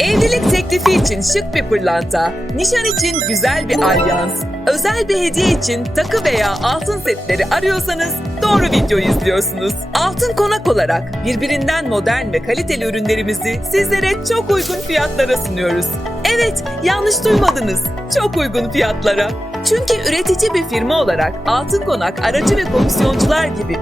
Evlilik teklifi için şık bir pırlanta, nişan için güzel bir alyans, özel bir hediye için takı veya altın setleri arıyorsanız doğru videoyu izliyorsunuz. Altın Konak olarak birbirinden modern ve kaliteli ürünlerimizi sizlere çok uygun fiyatlara sunuyoruz. Evet, yanlış duymadınız. Çok uygun fiyatlara. Çünkü üretici bir firma olarak Altın Konak aracı ve komisyoncular gibi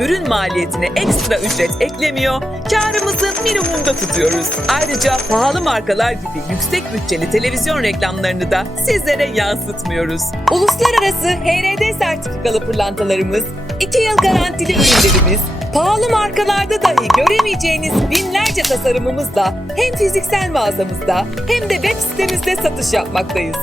ürün maliyetine ekstra ücret eklemiyor, karımızı minimumda tutuyoruz. Ayrıca pahalı markalar gibi yüksek bütçeli televizyon reklamlarını da sizlere yansıtmıyoruz. Uluslararası HRD sertifikalı pırlantalarımız, 2 yıl garantili ürünlerimiz, pahalı markalarda dahi göremeyeceğiniz binlerce tasarımımızla hem fiziksel mağazamızda hem de web sitemizde satış yapmaktayız.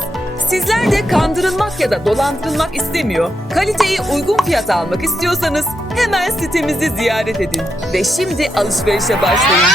Sizler de kandırılmak ya da dolandırılmak istemiyor, kaliteyi uygun fiyata almak istiyorsanız hemen sitemizi ziyaret edin ve şimdi alışverişe başlayın.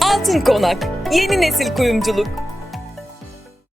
Altın Konak, yeni nesil kuyumculuk.